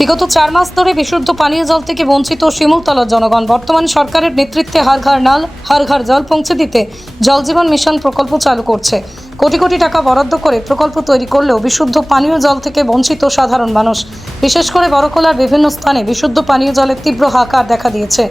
বিগত চার মাস ধরে বিশুদ্ধ পানীয় জল থেকে বঞ্চিত শিমুলতলার জনগণ। বর্তমান সরকারের নেতৃত্বে হার ঘর নাল, হার ঘর জল পৌঁছে দিতে জল জীবন মিশন প্রকল্প চালু করছে। কোটি কোটি টাকা বরাদ্দ করে প্রকল্প তৈরি করলেও বিশুদ্ধ পানীয় জল থেকে বঞ্চিত সাধারণ মানুষ। বিশেষ করে বড়খোলার বিভিন্ন স্থানে বিশুদ্ধ পানীয় জলের তীব্র হাহাকার দেখা দিয়েছে।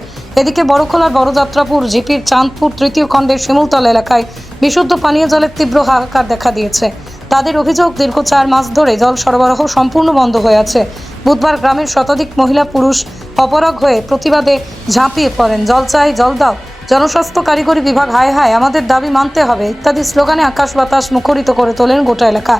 এদিকে বড়খোলার বড়যাত্রাপুর, জিপির চাঁদপুর, তৃতীয় খণ্ডের শিমুলতলা এলাকায় বিশুদ্ধ পানীয় জলের তীব্র হাহাকার দেখা দিয়েছে। তাদের অভিযোগ, দীর্ঘ চার মাস ধরে জল সরবরাহ সম্পূর্ণ বন্ধ হয়ে আছে। বুধবার গ্রামের শতাধিক মহিলা পুরুষ অপরাগ হয়ে প্রতিবাদে ঝাঁপিয়ে পড়েন। জল চাই, জল দাও, জনস্বাস্থ্য কারিগরি বিভাগ হায় হায়, আমাদের দাবি মানতে হবে ইত্যাদি স্লোগানে আকাশ বাতাস মুখরিত করে তোলেন গোটা এলাকা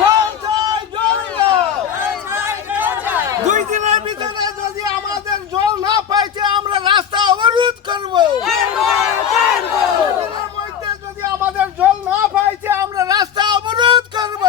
জল চাই, জল দাও। দুই দিনের ভিতরে যদি আমাদের জল না পাইছে আমরা রাস্তা অবরোধ করব দুই দিনের মধ্যে যদি আমাদের জল না পাইছে আমরা রাস্তা অবরোধ করব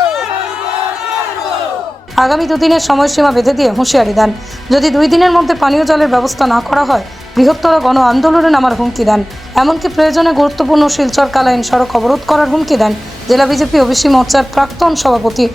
আগামী দুদিনের সময়সীমা বেঁধে দিয়ে হুঁশিয়ারি দেন। যদি দুই দিনের মধ্যে পানীয় জলের ব্যবস্থা না করা হয়, বৃহত্তর গণ আন্দোলনে নামার হুমকি দেন। এমনকি প্রয়োজনে গুরুত্বপূর্ণ শিলচর কালাইন সড়ক অবরোধ করার হুমকি দেন। জেলা বিজেপি ওবিসি মোর্চার প্রাক্তন সভাপতি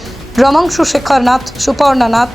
রমাংশু শেখর নাথ সুপর্ণা নাথ,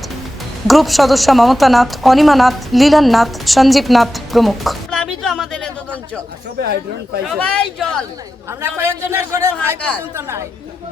গ্রুপ সদস্য মমতা নাথ, অনিমা নাথ, লীলান নাথ, সঞ্জীব নাথ প্রমুখ। আমি তো আমাদের এত অঞ্চল সবাই জল। আমরা কয়েকজনের করে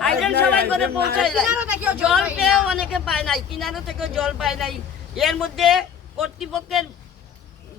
হাইড্রেন সবাই করে পৌঁছায় যায় জল পেয়েও অনেকে পায় নাই কিনারো থেকে জল পায় নাই। এর মধ্যে কর্তৃপক্ষের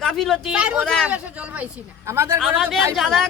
গাফিলতি ওরা আমাদের যারা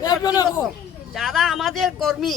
যারা আমাদের কর্মী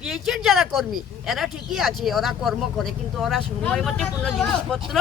পিএইচের যারা কর্মী এরা ঠিকই আছে ওরা কর্ম করে কিন্তু ওরা সময় মতো কোনো জিনিসপত্র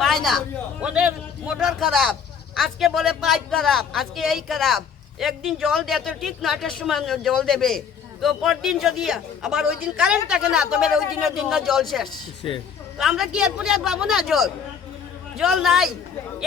পায় না। ওদের মোটর খারাপ। আজকে বলে পাইপ খারাপ আজকে এই খারাপ। একদিন জল দেয় তো ঠিক নয়টার সময় জল দেবে। তো পরদিন যদি আবার ওই দিন কারেন্ট থাকে না তবে ওই দিনের দিন না জল শেষ। তো আমরা কি এরপরে আর পাবো না জল? জল নাই।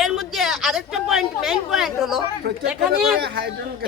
এর মধ্যে আরেকটা পয়েন্ট মেইন পয়েন্ট হলো এখানে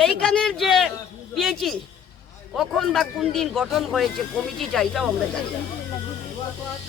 এইখানের যে পিএইচি কখন বা কোন দিন গঠন হয়েছে কমিটি চাই এটাও আমরা চাই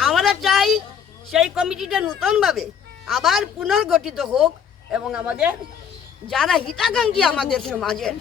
আমরা চাই সেই কমিটিটা নতুনভাবে আবার পুনর্গঠিত হোক এবং আমাদের যারা হিতাকাঙ্ক্ষী আমাদের সমাজের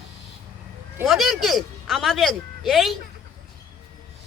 ওদেরকে আমাদের এই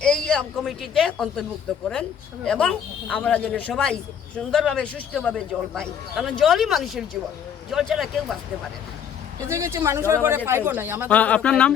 এই কমিটিতে অন্তর্ভুক্ত করেন এবং আমরা যেন সবাই সুন্দরভাবে সুস্থভাবে জল পাই। কারণ জলই মানুষের জীবন। জল ছাড়া কেউ বাঁচতে পারে না। কিছু কিছু মানুষের ঘরে পাইব নাই আমাদের আপনার নাম।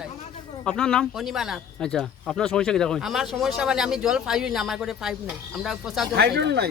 আপনার নাম? অনিমানাথ। আচ্ছা আপনার সমস্যা কি? দেখুন। আমার সমস্যা মানে আমি জল পাইবই না আমার ঘরে পাইপ নাই। আমরা পচা জল হাইড্রন নাই?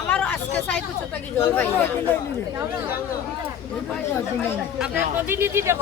আমার আজকে সাইড বছর থেকে জল পাই আপনার প্রতিনিধি দেব?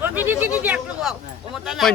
প্রতিনিধি দিদি একটু বল। ক্ষমতা নাই।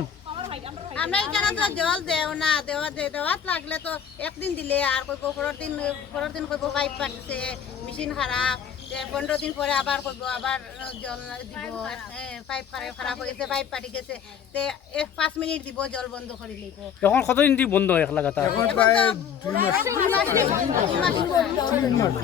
আমরা এখানে তো জল দেও না দেওয়া দে দেওয়াত লাগলে তো একদিন দিলে আর কইব পরের দিন পরের দিন কইব পাইপ পাচ্ছে মেশিন খারাপ। পনেরো দিন পরে আবার কইব আবার জল দিব এ, পাইপ খারাপ খারাপ হয়ে গেছে পাইপ পাটি গেছে। তে এক পাঁচ মিনিট দিব জল বন্ধ করে দিব এখন কতদিন দিয়ে বন্ধ এক লাগাতার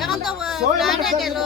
এখন তো প্লান্টে গেল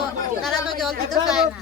তারা তো জল দিতে চায় না।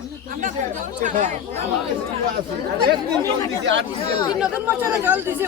নতুন বছরে জল দিছে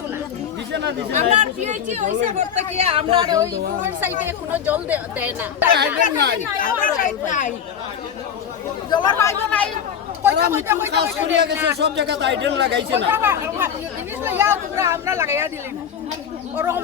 আমরা পিএইচি হইছে করতে গিয়ে আমরা ওই ইউএন সাইডে কোনো জল দেয় না। হাইড্রন নাই আমরা পাইপ নাই। জলের পাইপ নাই কইতে কইতে কইতে কাজ করিয়া গেছে সব জায়গাতে হাইড্রন লাগাইছে না। জিনিস লইয়া তোমরা আমরা লাগাইয়া দিলি না। ওরকম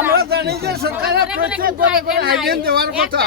আমরা যে সরকারের প্রত্যেক ঘরে ঘরে হাইড্রন দেওয়ার কথা।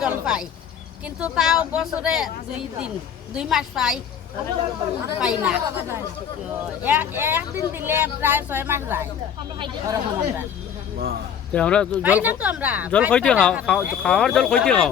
জল পাই কিন্তু তাও বছরে দুই দিন দুই মাস পাই পাই না। এক- একদিন দিলে প্রায় ছয় মাস যায়। জল জল খাও খাওয়ার জল খাও।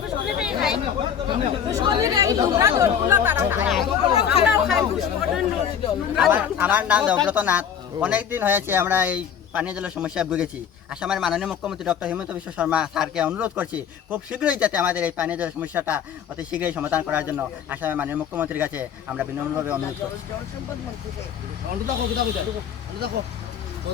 আমার আমার নাম দেবব্রত নাথ অনেকদিন হয়েছে আমরা এই পানীয় জলের সমস্যায় ভুগেছি। আসামের মাননীয় মুখ্যমন্ত্রী ডক্টর হেমন্ত বিশ্ব শর্মা স্যারকে অনুরোধ করছি, খুব শীঘ্রই যাতে আমাদের এই পানীয় জলের সমস্যাটা অতি শীঘ্রই সমাধান করার জন্য আসামের মাননীয় মুখ্যমন্ত্রীর কাছে আমরা বিনম্রভাবে অনুরোধ করছি।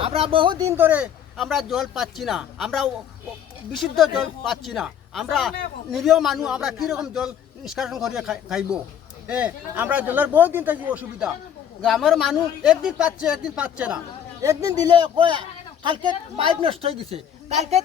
আমরা বহুদিন ধরে আমরা জল পাচ্ছি না, আমরা বিশুদ্ধ জল পাচ্ছি না। আমরা নিরীহ মানুষ, আমরা কীরকম জল নিষ্কাশন করিয়া খাই- খাইব? হ্যাঁ আমরা জলের বহুত দিন থেকে অসুবিধা। গ্রামের মানুষ একদিন পাচ্ছে একদিন পাচ্ছে না। একদিন দিলে কয়, কালকে পাইপ নষ্ট হয়ে গেছে, কালকে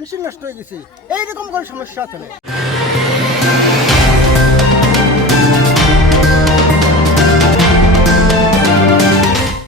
মেশিন নষ্ট হয়ে গেছে। এইরকম করে সমস্যা চলে